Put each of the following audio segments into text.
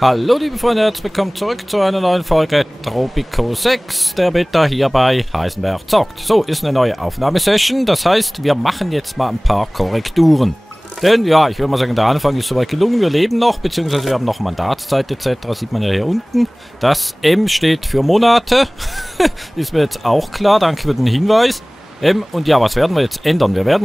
Hallo liebe Freunde, herzlich willkommen zurück zu einer neuen Folge Tropico 6, der Beta hier bei Heisenberg zockt. So, ist eine neue Aufnahmesession, das heißt, wir machen jetzt mal ein paar Korrekturen. Denn, ja, ich würde mal sagen, der Anfang ist soweit gelungen, wir leben noch, beziehungsweise wir haben noch Mandatszeit etc., sieht man ja hier unten. Das M steht für Monate, ist mir jetzt auch klar, danke für den Hinweis. M, und ja, was werden wir jetzt ändern? Wir werden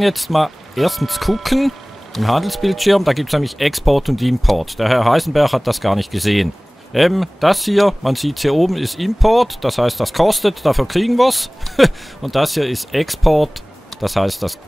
jetzt mal erstens gucken, im Handelsbildschirm. Da gibt es nämlich Export und Import. Der Herr Heisenberg hat das gar nicht gesehen. Ähm, das hier, man sieht hier oben, ist Import. Das heißt, das kostet, dafür kriegen wir es. und das hier ist Export. Das heißt, das,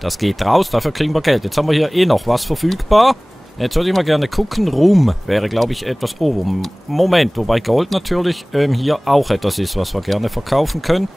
das geht raus, dafür kriegen wir Geld. Jetzt haben wir hier eh noch was verfügbar. Jetzt würde ich mal gerne gucken. Rum wäre, glaube ich, etwas... Oh, Moment. Wobei Gold natürlich ähm, hier auch etwas ist, was wir gerne verkaufen können.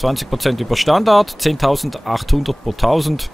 20% über Standard. 10.800 pro 1000.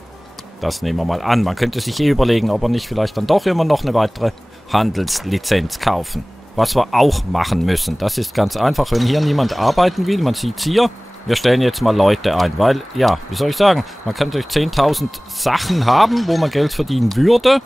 Das nehmen wir mal an. Man könnte sich eh überlegen, ob er nicht vielleicht dann doch immer noch eine weitere Handelslizenz kaufen. Was wir auch machen müssen. Das ist ganz einfach. Wenn hier niemand arbeiten will, man sieht es hier, wir stellen jetzt mal Leute ein. Weil, ja, wie soll ich sagen, man kann durch 10.000 Sachen haben, wo man Geld verdienen würde.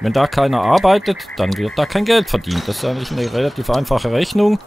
Wenn da keiner arbeitet, dann wird da kein Geld verdient. Das ist eigentlich eine relativ einfache Rechnung.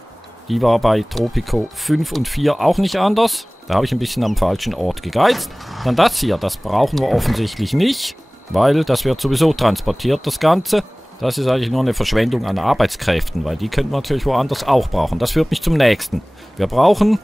Die war bei Tropico 5 und 4 auch nicht anders. Da habe ich ein bisschen am falschen Ort gegeizt. Dann das hier, das brauchen wir offensichtlich nicht, weil das wird sowieso transportiert, das Ganze. Das ist eigentlich nur eine Verschwendung an Arbeitskräften, weil die könnten wir natürlich woanders auch brauchen. Das führt mich zum nächsten. Wir brauchen,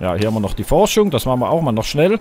ja, hier haben wir noch die Forschung, das machen wir auch mal noch schnell.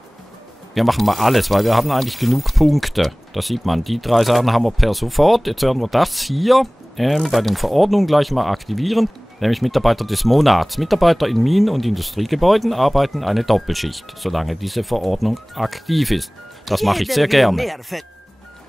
Wir machen mal alles, weil wir haben eigentlich genug Punkte. Das sieht man, die drei Sachen haben wir per sofort. Jetzt werden wir das hier ähm, bei den Verordnungen gleich mal aktivieren nämlich Mitarbeiter des Monats. Mitarbeiter in Minen- und Industriegebäuden arbeiten eine Doppelschicht, solange diese Verordnung aktiv ist. Das mache ich sehr gerne.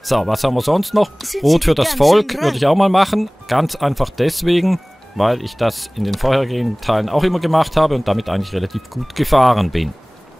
So, was haben wir sonst noch? Rot für das Volk würde ich auch mal machen. Ganz einfach deswegen, weil ich das in den vorherigen Teilen auch immer gemacht habe und damit eigentlich relativ gut gefahren bin.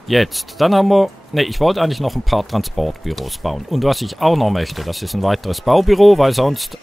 Jetzt, dann haben wir... Ne, ich wollte eigentlich noch ein paar Transportbüros bauen. Und was ich auch noch möchte, das ist ein weiteres Baubüro, weil sonst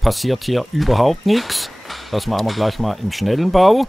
passiert hier überhaupt nichts. Das machen wir gleich mal im schnellen Bau.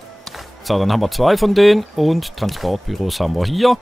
So, dann haben wir zwei von denen und Transportbüros haben wir hier.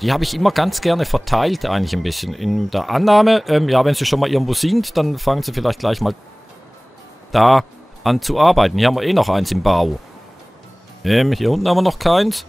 Die habe ich immer ganz gerne verteilt eigentlich ein bisschen. In der Annahme, ähm, ja, wenn sie schon mal irgendwo sind, dann fangen sie vielleicht gleich mal da an zu arbeiten. Hier haben wir eh noch eins im Bau. Ähm, hier unten haben wir noch keins.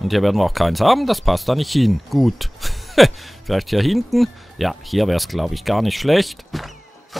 Und hier werden wir auch keins haben. Das passt da nicht hin. Gut. vielleicht hier hinten. Ja, hier wäre es, glaube ich, gar nicht schlecht.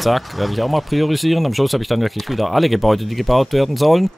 Zack, werde ich auch mal priorisieren. Am Schluss habe ich dann wirklich wieder alle Gebäude, die gebaut werden sollen,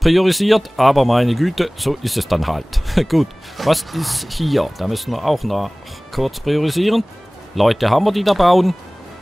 priorisiert. Aber meine Güte, so ist es dann halt. Gut, was ist hier? Da müssen wir auch noch kurz priorisieren. Leute haben wir, die da bauen.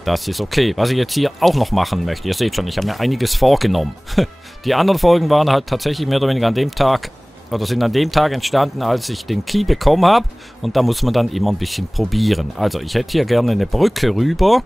Das ist okay. Was ich jetzt hier auch noch machen möchte, ihr seht schon, ich habe mir einiges vorgenommen. die anderen Folgen waren halt tatsächlich mehr oder weniger an dem Tag, oder sind an dem Tag entstanden, als ich den Key bekommen habe. Und da muss man dann immer ein bisschen probieren. Also, ich hätte hier gerne eine Brücke rüber.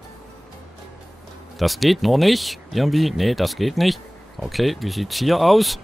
Das geht noch nicht. Irgendwie. Nee, das geht nicht. Okay, wie sieht's hier aus?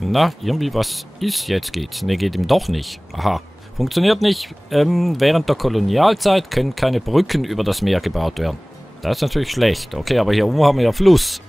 Na, irgendwie was ist. Jetzt geht's. Ne, geht ihm doch nicht. Aha. Funktioniert nicht. Ähm, während der Kolonialzeit können keine Brücken über das Meer gebaut werden. Das ist natürlich schlecht. Okay, aber hier oben haben wir ja Fluss.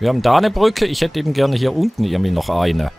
Wir haben da eine Brücke. Ich hätte eben gerne hier unten irgendwie noch eine.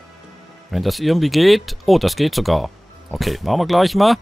Wenn das irgendwie geht. Oh, das geht sogar. Okay, machen wir gleich mal.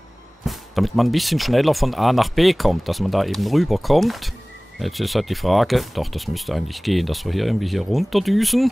Damit man ein bisschen schneller von A nach B kommt. Dass man da eben rüberkommt. Jetzt ist halt die Frage, doch, das müsste eigentlich gehen, dass wir hier irgendwie hier runterdüsen.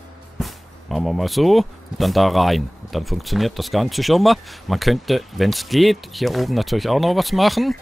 Machen wir mal so. Und dann da rein. Und dann funktioniert das Ganze schon mal. Man könnte, wenn es geht, hier oben natürlich auch noch was machen.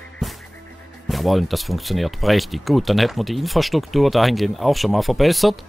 Jawohl, das funktioniert prächtig. Gut, dann hätten wir die Infrastruktur dahingehend auch schon mal verbessert.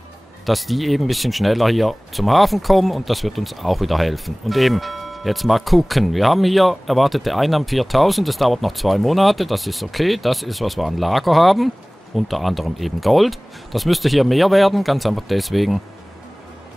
Dass die eben ein bisschen schneller hier zum Hafen kommen. Und das wird uns auch wieder helfen. Und eben, jetzt mal gucken. Wir haben hier erwartete Einnahmen 4000. Das dauert noch zwei Monate. Das ist okay. Das ist, was wir an Lager haben unter anderem eben Gold. Das müsste hier mehr werden, ganz einfach deswegen,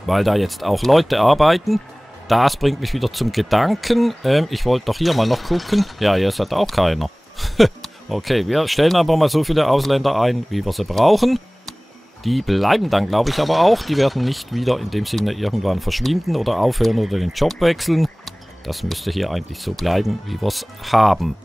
weil da jetzt auch Leute arbeiten. Das bringt mich wieder zum Gedanken. Ähm, ich wollte doch hier mal noch gucken. Ja, hier ist halt auch keiner. okay, wir stellen aber mal so viele Ausländer ein, wie wir sie brauchen. Die bleiben dann, glaube ich, aber auch. Die werden nicht wieder in dem Sinne irgendwann verschwinden oder aufhören oder den Job wechseln. Das müsste hier eigentlich so bleiben, wie wir es haben.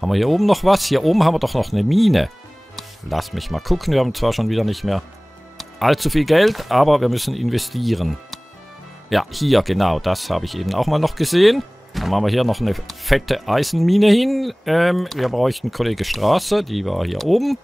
Haben wir hier oben noch was? Hier oben haben wir doch noch eine Mine. Lass mich mal gucken. Wir haben zwar schon wieder nicht mehr allzu viel Geld, aber wir müssen investieren. Ja, hier, genau. Das habe ich eben auch mal noch gesehen. Dann machen wir hier noch eine fette Eisenmine hin. Ähm, wir bräuchten Kollege Straße. Die war hier oben.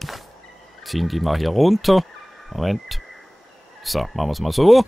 Ziehen die mal hier runter. Moment. So, machen wir es mal so.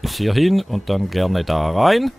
Bis hier hin und dann gerne da rein.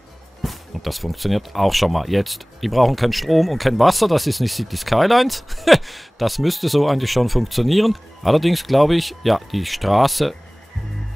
Und das funktioniert auch schon mal. Jetzt, die brauchen keinen Strom und kein Wasser. Das ist nicht City Skylines. das müsste so eigentlich schon funktionieren. Allerdings glaube ich, ja, die Straße,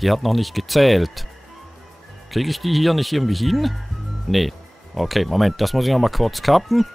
die hat noch nicht gezählt. Kriege ich die hier nicht irgendwie hin? Nee. Okay, Moment, das muss ich noch mal kurz kappen.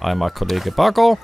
Einmal Kollege Bagger.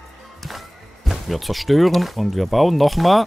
Wir zerstören und wir bauen nochmal.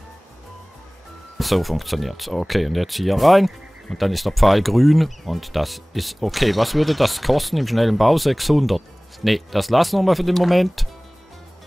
So funktioniert Okay, und jetzt hier rein. Und dann ist der Pfeil grün und das ist okay. Was würde das kosten im schnellen Bau? 600. Ne, das lassen wir mal für den Moment.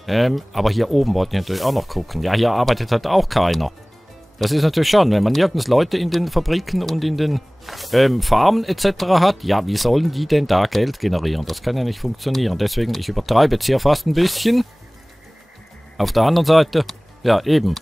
Ähm, aber hier oben wollten wir natürlich auch noch gucken. Ja, hier arbeitet halt auch keiner. Das ist natürlich schon, wenn man nirgends Leute in den Fabriken und in den ähm, Farmen etc. hat, ja, wie sollen die denn da Geld generieren? Das kann ja nicht funktionieren. Deswegen, ich übertreibe jetzt hier fast ein bisschen. Auf der anderen Seite, ja, eben.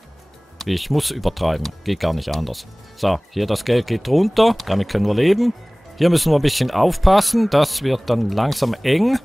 Ich muss übertreiben. Geht gar nicht anders. So, hier das Geld geht runter. Damit können wir leben. Hier müssen wir ein bisschen aufpassen. Das wird dann langsam eng.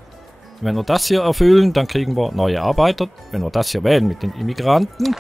Wenn wir das hier erfüllen, dann kriegen wir neue Arbeiter. Wenn wir das hier wählen mit den Immigranten.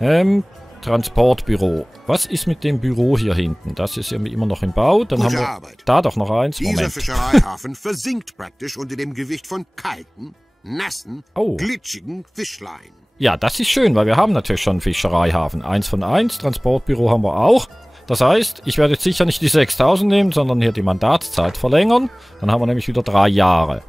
Ähm, Transportbüro. Was ist mit dem Büro hier hinten? Das ist irgendwie immer noch im Bau. Dann Gute haben wir Arbeit. da doch noch eins. Dieser Moment. Fischereihafen versinkt praktisch unter dem Gewicht von kalten, nassen, oh. glitschigen Fischlein. Ja, das ist schön, weil wir haben natürlich schon einen Fischereihafen. Eins von eins, Transportbüro haben wir auch. Das heißt, ich werde jetzt sicher nicht die 6000 nehmen, sondern hier die Mandatszeit verlängern. Dann haben wir nämlich wieder drei Jahre.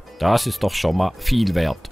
Das ist doch schon mal viel wert.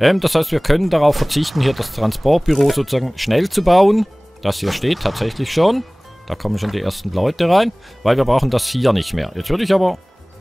Ähm, das heißt, wir können darauf verzichten, hier das Transportbüro sozusagen schnell zu bauen. Das hier steht tatsächlich schon. Da kommen schon die ersten Leute rein, weil wir brauchen das hier nicht mehr. Jetzt würde ich aber...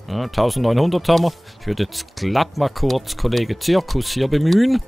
Ja, 1900 haben wir. Ich würde jetzt glatt mal kurz Kollege Zirkus hier bemühen.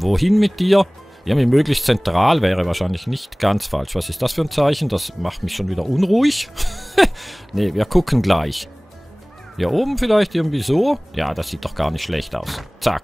Wohin mit dir? Ja, mir möglichst zentral wäre wahrscheinlich nicht ganz falsch. Was ist das für ein Zeichen? Das macht mich schon wieder unruhig. ne, wir gucken gleich. Hier oben vielleicht irgendwie so? Ja, das sieht doch gar nicht schlecht aus. Zack.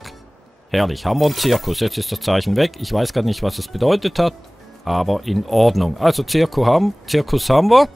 Herrlich, haben wir einen Zirkus. Jetzt ist das Zeichen weg. Ich weiß gar nicht, was es bedeutet hat. Aber in Ordnung. Also Zirkus haben, Zirkus haben wir.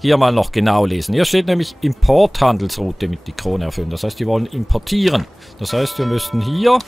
Hier mal noch genau lesen. Hier steht nämlich Importhandelsroute mit die Krone erfüllen. Das heißt, die wollen importieren. Das heißt, wir müssten hier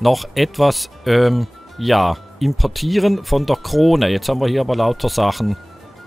noch etwas, ähm, ja, importieren von der Krone. Jetzt haben wir hier aber lauter Sachen.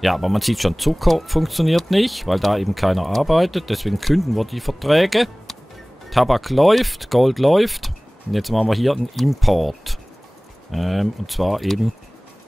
Ja, aber man sieht schon, Zucker funktioniert nicht, weil da eben keiner arbeitet. Deswegen künden wir die Verträge. Tabak läuft, Gold läuft. Und jetzt machen wir hier einen Import. Ähm, und zwar eben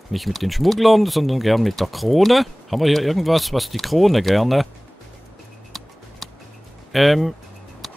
nicht mit den Schmugglern, sondern gern mit der Krone. Haben wir hier irgendwas, was die Krone gerne ähm,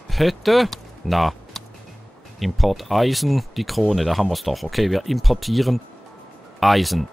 hätte? Na, Import Eisen, die Krone, da haben wir es doch. Okay, wir importieren Eisen.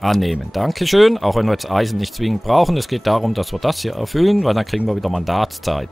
Annehmen. Dankeschön. Auch wenn wir jetzt Eisen nicht zwingend brauchen. Es geht darum, dass wir das hier erfüllen, weil dann kriegen wir wieder Mandatszeit.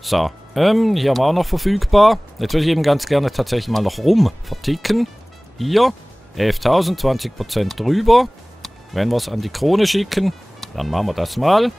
So. Ähm, hier haben wir auch noch verfügbar. Jetzt würde ich eben ganz gerne tatsächlich mal noch rum verticken. Hier. 11.000, 20% drüber. Wenn wir es an die Krone schicken, dann machen wir das mal.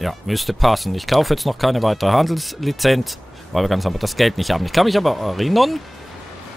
Ja, müsste passen. Ich kaufe jetzt noch keine weitere Handelslizenz weil wir ganz einfach das Geld nicht haben. Ich kann mich aber erinnern,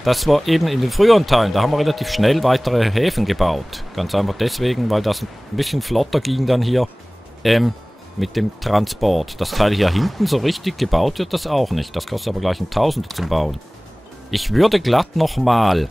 dass wir eben in den früheren Teilen, da haben wir relativ schnell weitere Häfen gebaut. Ganz einfach deswegen, weil das ein bisschen flotter ging dann hier ähm, mit dem Transport. Das Teil hier hinten so richtig gebaut wird das auch nicht. Das kostet aber gleich ein Tausender zum Bauen. Ich würde glatt nochmal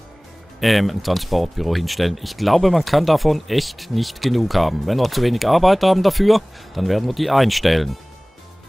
ähm, ein Transportbüro hinstellen. Ich glaube, man kann davon echt nicht genug haben. Wenn wir zu wenig Arbeit haben dafür, dann werden wir die einstellen.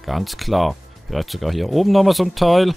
Ganz klar. Vielleicht sogar hier oben nochmal so ein Teil.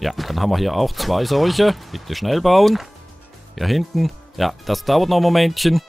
Ja, dann haben wir hier auch zwei solche. Bitte schnell bauen. Hier hinten. Ja, das dauert noch ein Momentchen.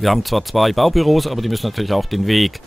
Wir haben zwar zwei Baubüros, aber die müssen natürlich auch den Weg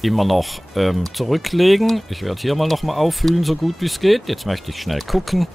immer noch ähm, zurücklegen. Ich werde hier mal nochmal auffüllen, so gut wie es geht. Jetzt möchte ich schnell gucken.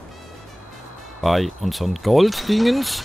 Bei unseren Golddingens.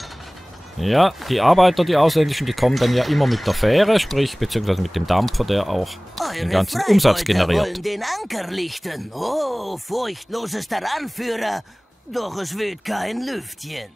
Ja, die Arbeiter, die Ausländischen, die kommen dann ja immer mit der Fähre, sprich, beziehungsweise mit dem Dampfer, der auch Eure den ganzen Freibeuter Umsatz generiert. wollen den Anker lichten. Oh, furchtlosester Anführer, doch es weht kein Lüftchen.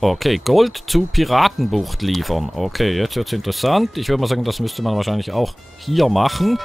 Okay, Gold zu Piratenbucht liefern. Okay, jetzt wird's interessant. Ich würde mal sagen, das müsste man wahrscheinlich auch hier machen.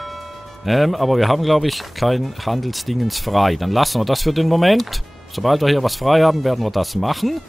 Ähm, aber wir haben, glaube ich, kein Handelsdingens frei. Dann lassen wir das für den Moment. Sobald wir hier was frei haben, werden wir das machen.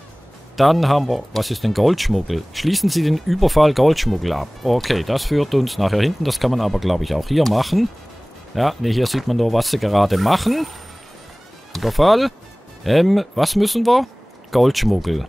Dann haben wir, was ist denn Goldschmuggel? Schließen Sie den Überfall Goldschmuggel ab. Okay, das führt uns nachher hinten. Das kann man aber, glaube ich, auch hier machen. Ja, ne, hier sieht man nur, was sie gerade machen. Überfall. Ähm, was müssen wir? Goldschmuggel.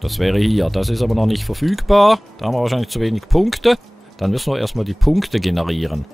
Das wäre hier. Das ist aber noch nicht verfügbar. Da haben wir wahrscheinlich zu wenig Punkte. Dann müssen wir erstmal die Punkte generieren.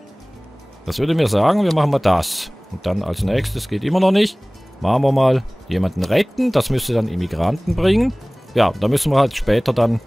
Das würde mir sagen, wir machen mal das. Und dann als nächstes geht immer noch nicht. Machen wir mal jemanden retten. Das müsste dann Immigranten bringen. Ja, da müssen wir halt später dann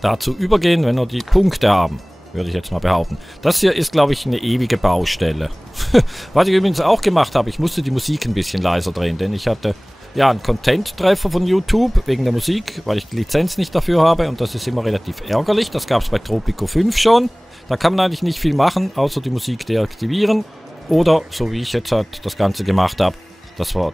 dazu übergehen, wenn wir die Punkte haben. Würde ich jetzt mal behaupten. Das hier ist, glaube ich, eine ewige Baustelle. Was ich übrigens auch gemacht habe, ich musste die Musik ein bisschen leiser drehen, denn ich hatte ja einen Content-Treffer von YouTube wegen der Musik, weil ich die Lizenz nicht dafür habe und das ist immer relativ ärgerlich. Das gab es bei Tropico 5 schon. Da kann man eigentlich nicht viel machen, außer die Musik deaktivieren. Oder, so wie ich jetzt halt das Ganze gemacht habe, dass wir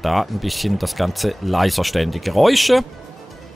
da ein bisschen das Ganze leiser stellen. Die Geräusche,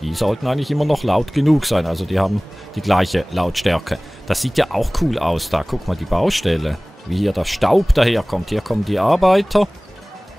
die sollten eigentlich immer noch laut genug sein. Also die haben die gleiche Lautstärke. Das sieht ja auch cool aus da. Guck mal die Baustelle. Wie hier der Staub daherkommt. Hier kommen die Arbeiter.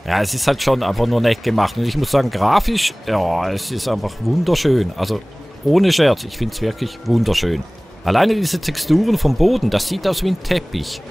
Ja, es ist halt schon einfach nur nett gemacht. Und ich muss sagen, grafisch, ja, es ist einfach wunderschön. Also ohne Scherz, ich finde es wirklich wunderschön. Alleine diese Texturen vom Boden, das sieht aus wie ein Teppich.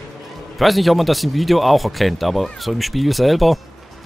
Ich weiß nicht, ob man das im Video auch erkennt, aber so im Spiel selber...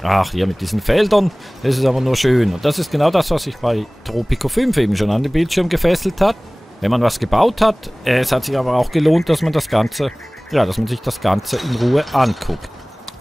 Ach, hier mit diesen Feldern, das ist aber nur schön. Und das ist genau das, was sich bei Tropico 5 eben schon an den Bildschirm gefesselt hat. Wenn man was gebaut hat, es hat sich aber auch gelohnt, dass man das Ganze... Ja, dass man sich das Ganze in Ruhe anguckt.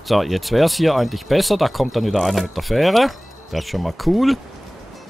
So, jetzt wäre es hier eigentlich besser. Da kommt dann wieder einer mit der Fähre. Das ist schon mal cool.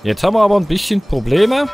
Jetzt haben wir aber ein bisschen Probleme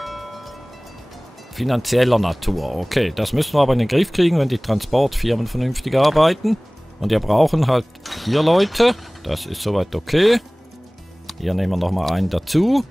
finanzieller Natur. Okay, das müssen wir aber in den Griff kriegen, wenn die Transportfirmen vernünftig arbeiten. Und wir brauchen halt hier Leute. Das ist soweit okay. Hier nehmen wir nochmal einen dazu.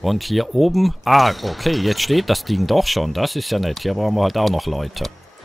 Und hier oben... Ah, okay, jetzt steht das Ding doch schon. Das ist ja nett. Hier brauchen wir halt auch noch Leute.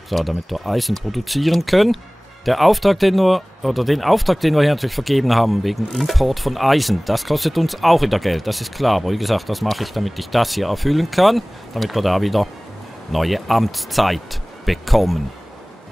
So, damit wir Eisen produzieren können. Der Auftrag, den wir, oder den Auftrag, den wir hier natürlich vergeben haben, wegen Import von Eisen, das kostet uns auch wieder Geld, das ist klar. Aber wie gesagt, das mache ich, damit ich das hier erfüllen kann, damit wir da wieder neue Amtszeit bekommen.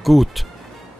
Gut.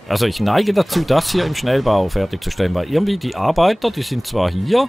Also ich neige dazu, das hier im Schnellbau fertigzustellen, weil irgendwie die Arbeiter, die sind zwar hier,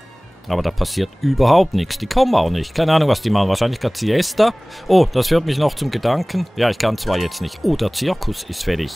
aber da passiert überhaupt nichts. Die kommen auch nicht. Keine Ahnung, was die machen. Wahrscheinlich gerade Siesta. Oh, das führt mich noch zum Gedanken. Ja, ich kann zwar jetzt nicht. Oh, der Zirkus ist fertig.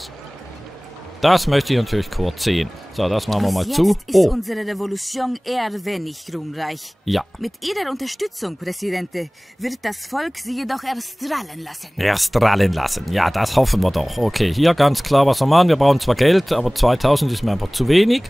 Das möchte ich natürlich kurz sehen. So, das machen wir mal zu. Ist oh. unsere Revolution eher wenig ruhmreich. Ja. Mit Ihrer Unterstützung, Präsidente, wird das Volk Sie jedoch erstrahlen lassen. Erstrahlen lassen. Ja, das hoffen wir doch. Okay, hier ganz klar, was wir machen. Wir brauchen zwar Geld, aber 2000 ist mir einfach zu wenig.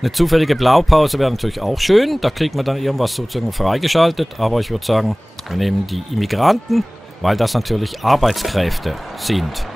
Eine zufällige Blaupause wäre natürlich auch schön. Da kriegt man dann irgendwas sozusagen freigeschaltet. Aber ich würde sagen, wir nehmen die Immigranten, weil das natürlich Arbeitskräfte sind.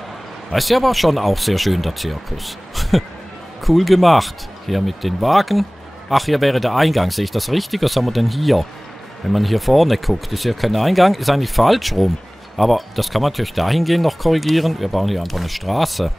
Das ist ja aber schon auch sehr schön, der Zirkus. cool gemacht. Hier mit den Wagen. Ach, hier wäre der Eingang. Sehe ich das richtig? Was haben wir denn hier? Wenn man hier vorne guckt, ist hier kein Eingang. Ist eigentlich falsch rum. Aber das kann man natürlich dahingehend noch korrigieren. Wir bauen hier einfach eine Straße.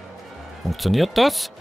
Funktioniert das?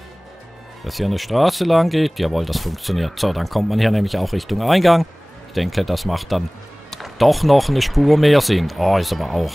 Dass hier eine Straße lang geht? Jawohl, das funktioniert. So, dann kommt man hier nämlich auch Richtung Eingang. Ich denke, das macht dann doch noch eine Spur mehr Sinn. Oh, ist aber auch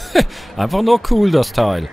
einfach nur cool, das Teil.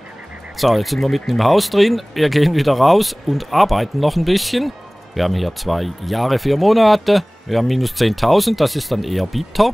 So, jetzt sind wir mitten im Haus drin. Wir gehen wieder raus und arbeiten noch ein bisschen. Wir haben hier zwei Jahre, vier Monate. Wir haben minus 10.000. Das ist dann eher bitter.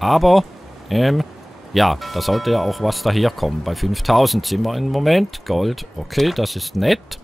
Aber, ähm, ja, da sollte ja auch was daherkommen. Bei 5.000 sind wir im Moment. Gold, okay, das ist nett.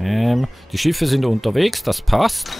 Ähm, die Schiffe sind unterwegs, das passt.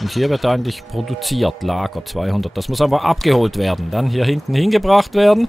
Und hier wird eigentlich produziert, Lager 200. Das muss aber abgeholt werden. Dann hier hinten hingebracht werden.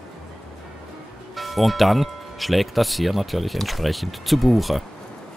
Und dann schlägt das hier natürlich entsprechend zu Buche.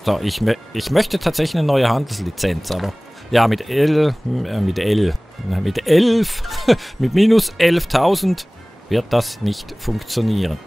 So, ich, ich möchte tatsächlich eine neue Handelslizenz, aber ja, mit L, äh, mit L, mit 11, mit minus 11.000 wird das nicht funktionieren.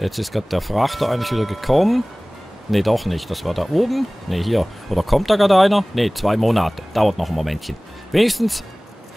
Jetzt ist gerade der Frachter eigentlich wieder gekommen. Ne, doch nicht. Das war da oben. Ne, hier. Oder kommt da gerade einer? Ne, zwei Monate. Dauert noch ein Momentchen. Wenigstens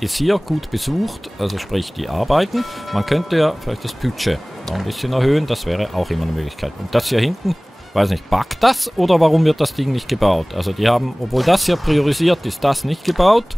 ist hier gut besucht, also sprich die Arbeiten. Man könnte ja vielleicht das Budget noch ein bisschen erhöhen, das wäre auch immer eine Möglichkeit. Und das hier hinten, weiß nicht, backt das oder warum wird das Ding nicht gebaut? Also die haben, obwohl das hier priorisiert ist, das nicht gebaut.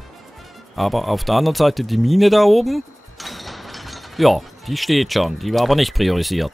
Aber auf der anderen Seite die Mine da oben. Ja, die steht schon, die war aber nicht priorisiert.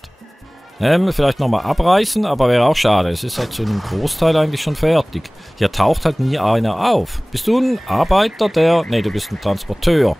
Ähm, vielleicht nochmal abreißen, aber wäre auch schade. Es ist halt zu einem Großteil eigentlich schon fertig. Hier taucht halt nie einer auf. Bist du ein Arbeiter, der... Ne, du bist ein Transporteur.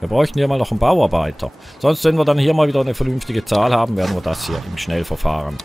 Wir bräuchten hier mal noch einen Bauarbeiter. Sonst, wenn wir dann hier mal wieder eine vernünftige Zahl haben, werden wir das hier im Schnellverfahren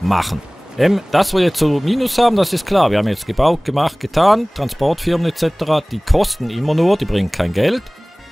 machen. Ähm, das wir jetzt so Minus haben, das ist klar. Wir haben jetzt gebaut, gemacht, getan. Transportfirmen etc. Die kosten immer nur, die bringen kein Geld.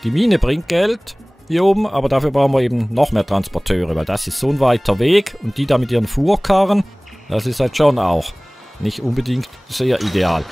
Die Mine bringt Geld. hier oben. Aber dafür brauchen wir eben noch mehr Transporteure, weil das ist so ein weiter Weg. Und die da mit ihren Fuhrkarren, das ist halt schon auch nicht unbedingt sehr ideal.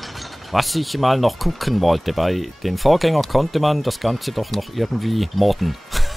Was ich mal noch gucken wollte, bei den Vorgängern konnte man das Ganze doch noch irgendwie modden.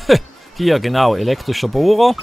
Hier, genau, elektrischer Bohrer.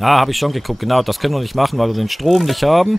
Ah, habe ich schon geguckt. Genau, das können wir nicht machen, weil wir den Strom nicht haben.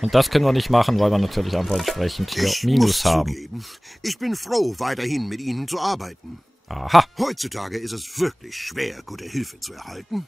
Und das können wir nicht machen, weil wir natürlich einfach entsprechend hier ich Minus haben. Zugeben, ich bin froh, weiterhin mit Ihnen zu arbeiten. Aha. Heutzutage ist es wirklich schwer, gute Hilfe zu erhalten.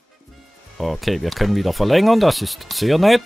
Okay, wir können wieder verlängern. Das ist sehr nett.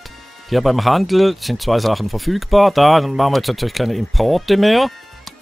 Hier beim Handel sind zwei Sachen verfügbar. Da machen wir jetzt natürlich keine Importe mehr,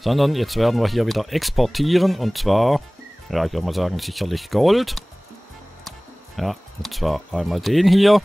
sondern jetzt werden wir hier wieder exportieren und zwar, ja, ich würde mal sagen, sicherlich Gold. Ja, und zwar einmal den hier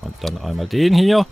und dann einmal den hier.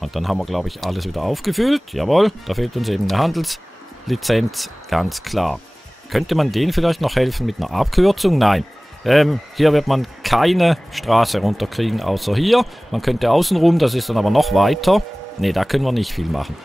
Und dann haben wir, glaube ich, alles wieder aufgefüllt. Jawohl, da fehlt uns eben eine Handelslizenz, ganz klar. Könnte man denen vielleicht noch helfen mit einer Abkürzung? Nein. Ähm, hier wird man keine Straße runterkriegen, außer hier. Man könnte außenrum, das ist dann aber noch weiter. Ne, da können wir nicht viel machen.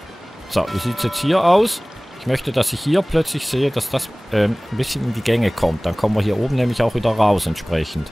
So, wie sieht es jetzt hier aus? Ich möchte, dass ich hier plötzlich sehe, dass das ähm, ein bisschen in die Gänge kommt. Dann kommen wir hier oben nämlich auch wieder raus entsprechend.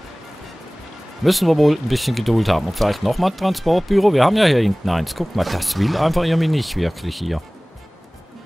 Müssen wir wohl ein bisschen Geduld haben. Und vielleicht nochmal Transportbüro. Wir haben ja hier hinten eins. Guck mal, das will einfach irgendwie nicht wirklich hier.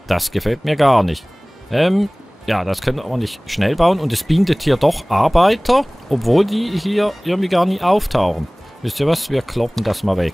Das gefällt mir gar nicht. Ähm, ja, das können wir nicht schnell bauen. Und es bindet hier doch Arbeiter, obwohl die hier irgendwie gar nicht auftauchen. Wisst ihr was? Wir kloppen das mal weg.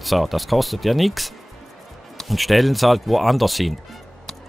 So, das kostet ja nichts. Und stellen es halt woanders hin.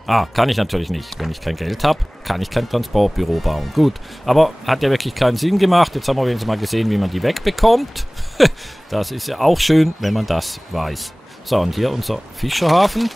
Ah, kann ich natürlich nicht. Wenn ich kein Geld habe, kann ich kein Transportbüro bauen. Gut, aber hat ja wirklich keinen Sinn gemacht. Jetzt haben wir wenigstens mal gesehen, wie man die wegbekommt. das ist ja auch schön, wenn man das weiß. So, und hier unser Fischerhafen.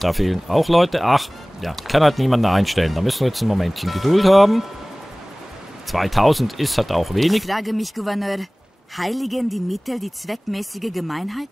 Da fehlen auch Leute. Ach, ja, kann halt niemanden einstellen. Da müssen wir jetzt ein Momentchen Geduld haben. 2000 ist halt auch wenig. Ich frage mich, Gouverneur, heiligen die Mittel die zweckmäßige Gemeinheit?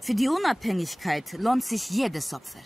Für die Unabhängigkeit lohnt sich jedes Opfer.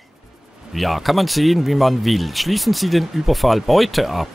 Ja, kann man sehen, wie man will. Schließen Sie den Überfall Beute ab.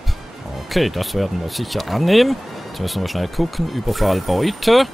Okay, das werden wir sicher annehmen. Jetzt müssen wir schnell gucken. Überfall Beute.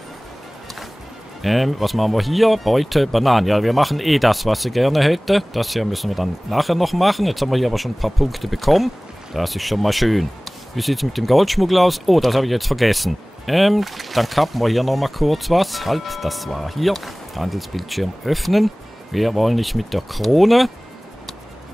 Ähm, was machen wir hier? Beute, Bananen. Ja, wir machen eh das, was sie gerne hätte. Das hier müssen wir dann nachher noch machen. Jetzt haben wir hier aber schon ein paar Punkte bekommen. Das ist schon mal schön. Wie sieht es mit dem Goldschmuggel aus? Oh, das habe ich jetzt vergessen. Ähm, dann kappen wir hier nochmal kurz was. Halt, das war hier. Handelsbildschirm öffnen. Wir wollen nicht mit der Krone,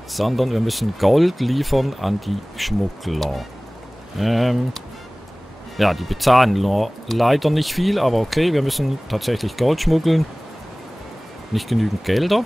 sondern wir müssen Gold liefern an die Schmuggler. Ähm, ja, die bezahlen leider nicht viel, aber okay, wir müssen tatsächlich Gold schmuggeln. Nicht genügend Gelder.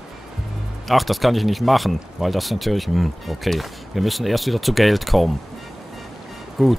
Ach, das kann ich nicht machen, weil das natürlich... Hm, okay, wir müssen erst wieder zu Geld kommen. Gut.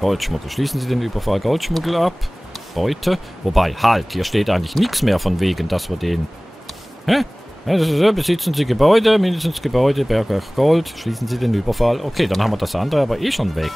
Goldschmuggel. Schließen Sie den Überfall Goldschmuggel ab. Beute. Wobei, halt, hier steht eigentlich nichts mehr von wegen, dass wir den... Hä? Ja, ist, besitzen Sie Gebäude, mindestens Gebäude, Bergwerk Gold, schließen Sie den Überfall. Okay, dann haben wir das andere aber eh schon weg.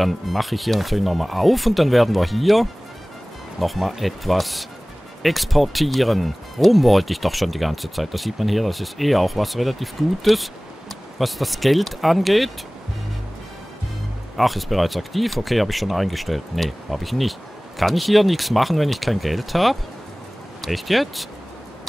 Dann mache ich hier natürlich nochmal auf und dann werden wir hier nochmal etwas exportieren. Rum wollte ich doch schon die ganze Zeit. Das sieht man hier, das ist eh auch was relativ Gutes, was das Geld angeht. Ach, ist bereits aktiv. Okay, habe ich schon eingestellt. Nee, habe ich nicht. Kann ich hier nichts machen, wenn ich kein Geld habe? Echt jetzt?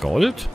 Gold?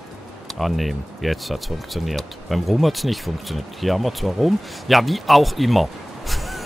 Annehmen. Jetzt hat es funktioniert. Beim Rum hat es nicht funktioniert. Hier haben wir zwar Rum. Ja, wie auch immer.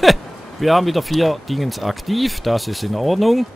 Wir haben wieder vier Dingens aktiv. Das ist in Ordnung.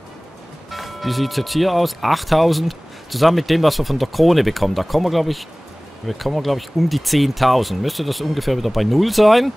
Wie sieht es jetzt hier aus? 8000. Zusammen mit dem, was wir von der Krone bekommen. Da kommen wir, glaube ich, wir ich, um die 10.000. Müsste das ungefähr wieder bei 0 sein.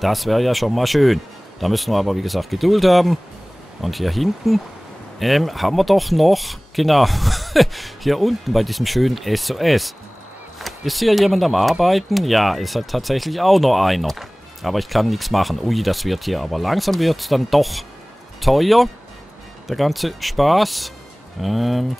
Das wäre ja schon mal schön. Da müssen wir aber, wie gesagt, Geduld haben. Und hier hinten ähm, haben wir doch noch, genau, hier unten bei diesem schönen SOS. Ist hier jemand am Arbeiten? Ja, ist halt tatsächlich auch nur einer. Aber ich kann nichts machen. Ui, das wird hier. Aber langsam wird es dann doch teuer. Der ganze Spaß. Ähm,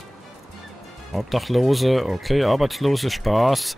Obdachlose. Okay, Arbeitslose, Spaß.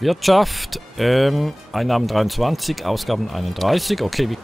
Wirtschaft. Ähm, Einnahmen 23, Ausgaben 31. Okay, wie,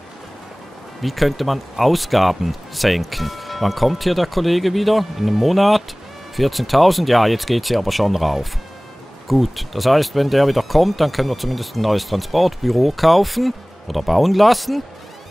wie könnte man Ausgaben senken? Wann kommt hier der Kollege wieder? In einem Monat? 14.000? Ja, jetzt geht es hier aber schon rauf. Gut, das heißt, wenn der wieder kommt, dann können wir zumindest ein neues Transportbüro kaufen oder bauen lassen.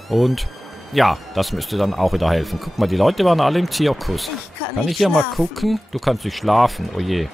Und ja, das müsste dann auch wieder helfen. Guck mal, die Leute waren alle im Zirkus. Ich kann, kann ich hier schlafen. mal gucken? Du kannst nicht schlafen, oh je.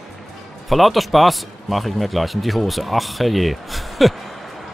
Vor lauter Spaß mache ich mir gleich in die Hose. Ach, herrje.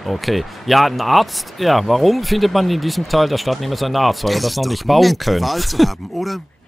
Okay. Ja, ein Arzt. Ja, warum findet man in diesem Teil der Stadt nicht mehr seinen Arzt? Weil wir das noch nicht bauen nett, können. Wahl zu haben, oder?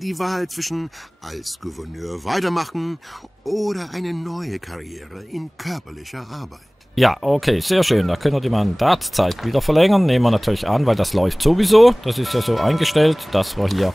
Die Wahl zwischen als Gouverneur weitermachen oder eine neue Karriere in körperlicher Arbeit. Ja, okay, sehr schön. Da können wir die Mandatszeit wieder verlängern. Nehmen wir natürlich an, weil das läuft sowieso. Das ist ja so eingestellt, dass wir hier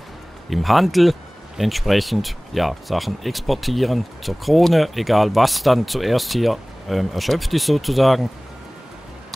im Handel entsprechend ja, Sachen exportieren zur Krone. Egal was dann zuerst hier ähm, erschöpft ist sozusagen.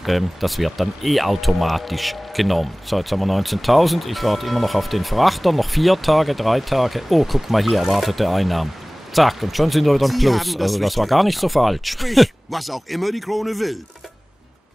Ähm, das wird dann eh automatisch genommen. So, jetzt haben wir 19.000. Ich warte immer noch auf den Frachter. Noch vier Tage, drei Tage. Oh, guck mal hier, erwartete Einnahmen. Zack, und schon sind wir wieder im Plus. Das also das war gar nicht so falsch. Sprich, was auch immer die Krone will.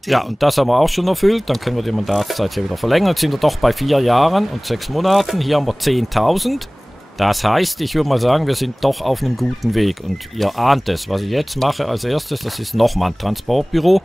Ja, und das haben wir auch schon erfüllt. Dann können wir die Mandatszeit hier wieder verlängern. Jetzt sind wir doch bei vier Jahren und sechs Monaten. Hier haben wir 10.000. Das heißt, ich würde mal sagen, wir sind doch auf einem guten Weg. Und ihr ahnt es. Was ich jetzt mache als erstes, das ist nochmal ein Transportbüro.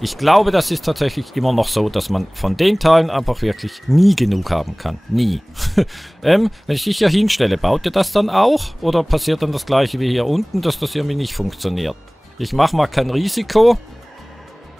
Ich glaube, das ist tatsächlich immer noch so, dass man von den Teilen einfach wirklich nie genug haben kann. Nie. ähm, wenn ich dich hier hinstelle, baut ihr das dann auch? Oder passiert dann das gleiche wie hier unten, dass das irgendwie nicht funktioniert? Ich mache mal kein Risiko.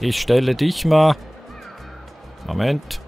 Ich stelle dich mal... Moment.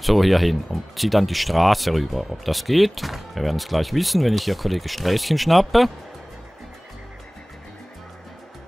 So, hier hin. Und ziehe dann die Straße rüber. Ob das geht? Wir werden es gleich wissen, wenn ich hier Kollege Sträßchen schnappe.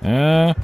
Äh...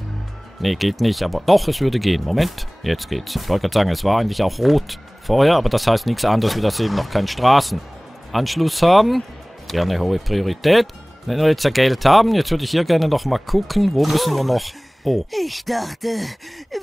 Nee, geht nicht, aber doch, es würde gehen. Moment, jetzt geht's. Ich wollte gerade sagen, es war eigentlich auch rot vorher, aber das heißt nichts anderes, wie dass eben noch keinen Straßenanschluss haben. Gerne hohe Priorität. Wenn wir jetzt ja Geld haben, jetzt würde ich hier gerne noch mal gucken, wo müssen wir noch... Oh. Ich dachte,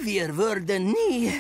wir würden nie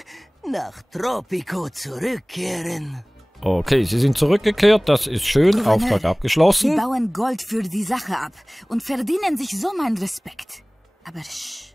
nach Tropico zurückkehren. Okay, Sie sind zurückgekehrt, das ist schön, Auftrag abgeschlossen. Sie bauen Gold für die Sache ab und verdienen sich so meinen Respekt. Aber sch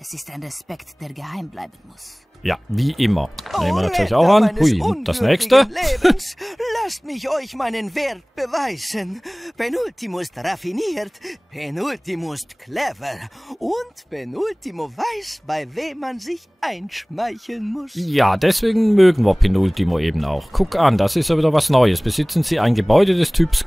es ist ein Respekt, der geheim bleiben muss. Ja, wie immer. Nehmen wir natürlich auch an. Hui, und das nächste. Lebens, lasst mich euch meinen Wert beweisen. Penultimo ist raffiniert, Penultimo ist clever und Penultimo weiß, bei wem man sich einschmeicheln muss. Ja, deswegen mögen wir Penultimo eben auch. Guck an, das ist ja wieder was Neues. Besitzen Sie ein Gebäude des Typs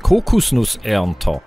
Kokosnussernter.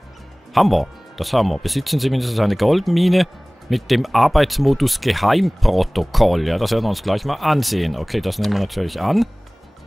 Haben wir. Das haben wir. Besitzen Sie mindestens eine Goldmine mit dem Arbeitsmodus Geheimprotokoll. Ja, das werden wir uns gleich mal ansehen. Okay, das nehmen wir natürlich an.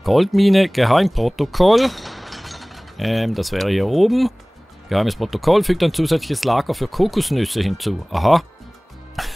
Goldmine, Geheimprotokoll. Ähm, das wäre hier oben. Geheimes Protokoll fügt ein zusätzliches Lager für Kokosnüsse hinzu. Aha.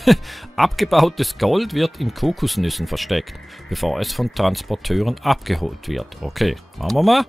Abgebautes Gold wird in Kokosnüssen versteckt, bevor es von Transporteuren abgeholt wird. Okay, machen wir mal.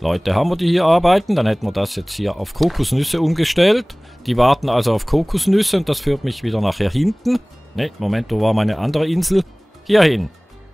Leute haben wir, die hier arbeiten. Dann hätten wir das jetzt hier auf Kokosnüsse umgestellt. Die warten also auf Kokosnüsse und das führt mich wieder nachher hinten. Ne, Moment, wo war meine andere Insel? Hier hin.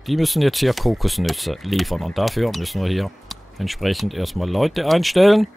Die müssen jetzt hier Kokosnüsse liefern und dafür müssen wir hier entsprechend erstmal Leute einstellen.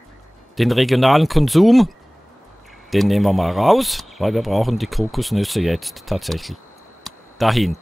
Den regionalen Konsum, den nehmen wir mal raus, weil wir brauchen die Kokosnüsse jetzt tatsächlich dahin.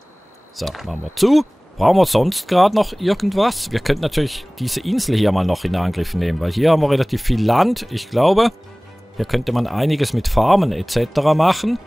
So, machen wir zu. Brauchen wir sonst gerade noch irgendwas? Wir könnten natürlich diese Insel hier mal noch in Angriff nehmen, weil hier haben wir relativ viel Land. Ich glaube, hier könnte man einiges mit Farmen etc. machen.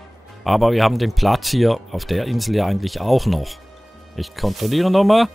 Aber wir haben den Platz hier auf der Insel ja eigentlich auch noch. Ich kontrolliere nochmal.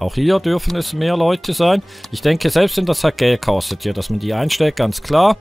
Auch hier dürfen es mehr Leute sein. Ich denke, selbst wenn das halt Geld kostet hier, dass man die einstellt, ganz klar.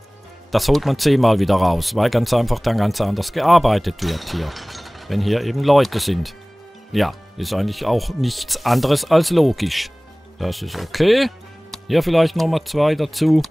Das holt man zehnmal wieder raus, weil ganz einfach dann ganz anders gearbeitet wird hier. Wenn hier eben Leute sind. Ja, ist eigentlich auch nichts anderes als logisch. Das ist okay. Hier vielleicht nochmal zwei dazu.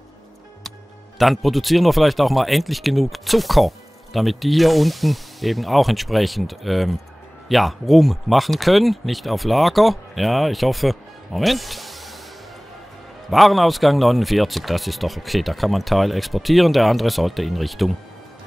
Dann produzieren wir vielleicht auch mal endlich genug Zucker. Damit die hier unten eben auch entsprechend, ähm, ja, rum machen können. Nicht auf Lager. Ja, ich hoffe... Moment. Warenausgang 49, das ist doch okay. Da kann man Teil exportieren. Der andere sollte in Richtung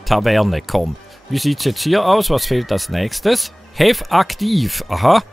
Taverne kommen. Wie sieht es jetzt hier aus? Was fehlt als nächstes? Have aktiv. Aha.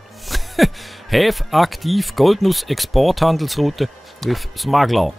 Have aktiv Goldnuss Exporthandelsroute with Smuggler.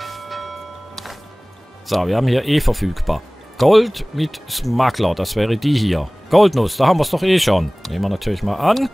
So, wir haben hier eh verfügbar. Gold mit Smuggler, das wäre die hier. Goldnuss, da haben wir es doch eh schon. Nehmen wir natürlich mal an.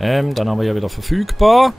Ähm, dann haben wir hier wieder verfügbar.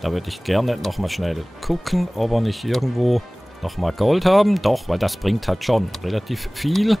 Da würde ich gerne nochmal schnell gucken, ob wir nicht irgendwo nochmal Gold haben. Doch, weil das bringt halt schon relativ viel.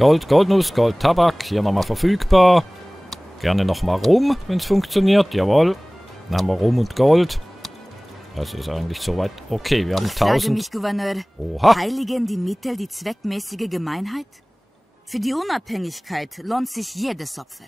Gold, Goldnuss, Gold, Tabak. Hier nochmal verfügbar. Gerne nochmal Rum, wenn es funktioniert. Jawohl. Dann haben wir Rum und Gold. Das ist eigentlich soweit okay. Wir haben 1000... Frage mich, Gouverneur. Oha. Heiligen die Mittel die zweckmäßige Gemeinheit? Für die Unabhängigkeit lohnt sich jedes Opfer.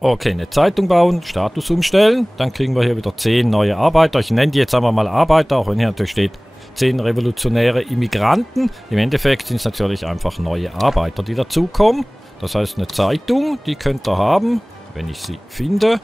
Okay, eine Zeitung bauen, Status umstellen. Dann kriegen wir hier wieder 10 neue Arbeiter. Ich nenne die jetzt einmal mal Arbeiter, auch wenn hier natürlich steht 10 revolutionäre Immigranten. Im Endeffekt sind es natürlich einfach neue Arbeiter, die dazukommen. Das heißt eine Zeitung, die könnt ihr haben, wenn ich sie finde.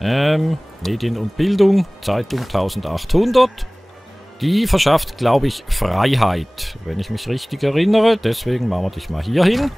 Ähm, Medien und Bildung, Zeitung 1800. Die verschafft, glaube ich, Freiheit, wenn ich mich richtig erinnere. Deswegen machen wir dich mal hier hin.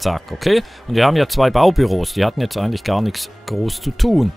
Zack, okay. Und wir haben ja zwei Baubüros. Die hatten jetzt eigentlich gar nichts groß zu tun.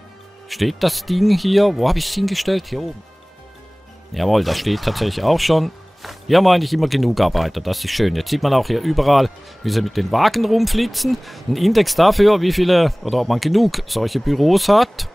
Steht das Ding hier? Wo habe ich es hingestellt? Hier oben. Jawohl, das steht tatsächlich auch schon. Hier haben wir eigentlich immer genug Arbeiter. Das ist schön. Jetzt sieht man auch hier überall, wie sie mit den Wagen rumflitzen. Ein Index dafür, wie viele, oder ob man genug solche Büros hat,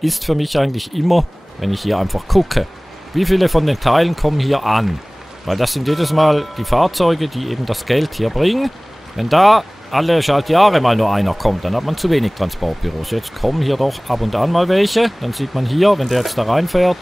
ist für mich eigentlich immer, wenn ich hier einfach gucke. Wie viele von den Teilen kommen hier an? Weil das sind jedes Mal die Fahrzeuge, die eben das Geld hier bringen. Wenn da alle Schaltjahre mal nur einer kommt, dann hat man zu wenig Transportbüros. Jetzt kommen hier doch ab und an mal welche. Dann sieht man hier, wenn der jetzt da reinfährt.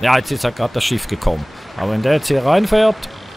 Ja, jetzt ist halt gerade das Schiff gekommen. Aber wenn der jetzt hier reinfährt,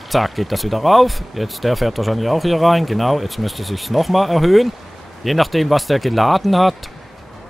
zack, geht das wieder rauf. Jetzt, der fährt wahrscheinlich auch hier rein. Genau, jetzt müsste es sich nochmal erhöhen. Je nachdem, was der geladen hat.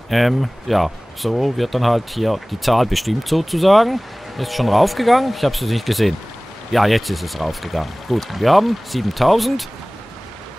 Ähm, ja, so wird dann halt hier die Zahl bestimmt sozusagen. Ist schon raufgegangen? Ich habe es nicht gesehen. Ja, jetzt ist es raufgegangen. Gut, wir haben 7000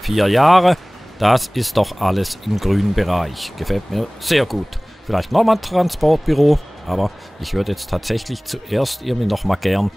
vier Jahre. Das ist doch alles im grünen Bereich. Gefällt mir sehr gut. Vielleicht nochmal ein Transportbüro, aber ich würde jetzt tatsächlich zuerst irgendwie nochmal gern...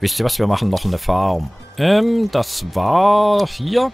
Wisst ihr was, wir machen noch eine Farm. Ähm, das war hier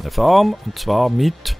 eine Farm und zwar mit...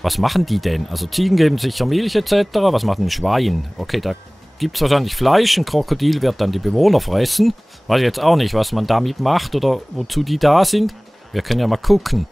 Was machen die denn? Also Ziegen geben sicher Milch etc. Was macht ein Schwein? Okay, da gibt es wahrscheinlich Fleisch. Ein Krokodil wird dann die Bewohner fressen. Weiß ich jetzt auch nicht, was man damit macht oder wozu die da sind. Wir können ja mal gucken.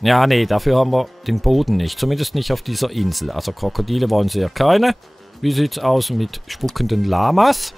Ja, nee, dafür haben wir den Boden nicht. Zumindest nicht auf dieser Insel. Also Krokodile wollen sie ja keine. Wie sieht's aus mit spuckenden Lamas?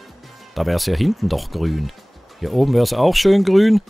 Da wäre es ja hinten doch grün. Hier oben wäre es auch schön grün.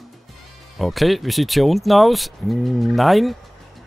Okay, wie sieht's hier unten aus? Nein,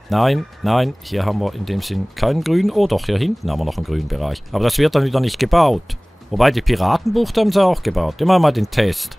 nein, nein. Hier haben wir in dem Sinn keinen grün. Oh doch, hier hinten haben wir noch einen grünen Bereich. Aber das wird dann wieder nicht gebaut. Wobei, die Piratenbucht haben sie auch gebaut. Immer mal den Test.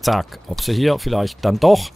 Zack, ob sie hier vielleicht dann doch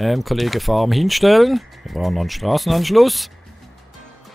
ähm, Kollege Farm hinstellen. Wir brauchen noch einen Straßenanschluss.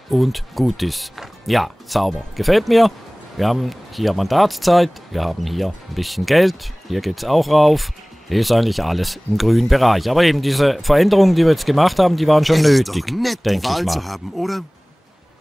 Und gut ist. Ja, sauber. Gefällt mir. Wir haben hier Mandatszeit. Wir haben hier ein bisschen Geld. Hier geht es auch rauf. Hier ist eigentlich alles im grünen Bereich. Aber eben diese Veränderungen, die wir jetzt gemacht haben, die waren schon es nötig. Denke ich mal. zu haben, oder?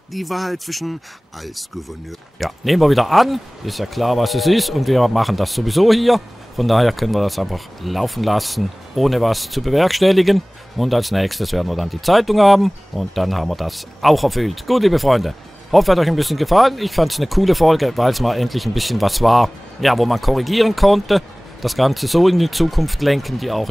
Die Wahl zwischen als Gouverneur Ja, nehmen wir wieder an. Ist ja klar, was es ist. Und wir machen das sowieso hier. Von daher können wir das einfach laufen lassen, ohne was zu bewerkstelligen. Und als nächstes werden wir dann die Zeitung haben. Und dann haben wir das auch erfüllt. Gut, liebe Freunde. Hoffe, hat euch ein bisschen gefallen. Ich fand es eine coole Folge, weil es mal endlich ein bisschen was war, ja, wo man korrigieren konnte. Das Ganze so in die Zukunft lenken, die auch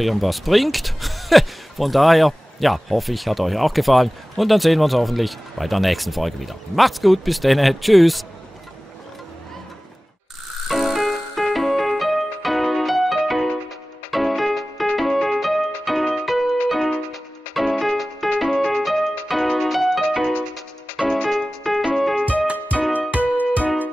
irgendwas bringt. Von daher, ja, hoffe ich, hat euch auch gefallen. Und dann sehen wir uns hoffentlich bei der nächsten Folge wieder. Macht's gut, bis dann. Tschüss.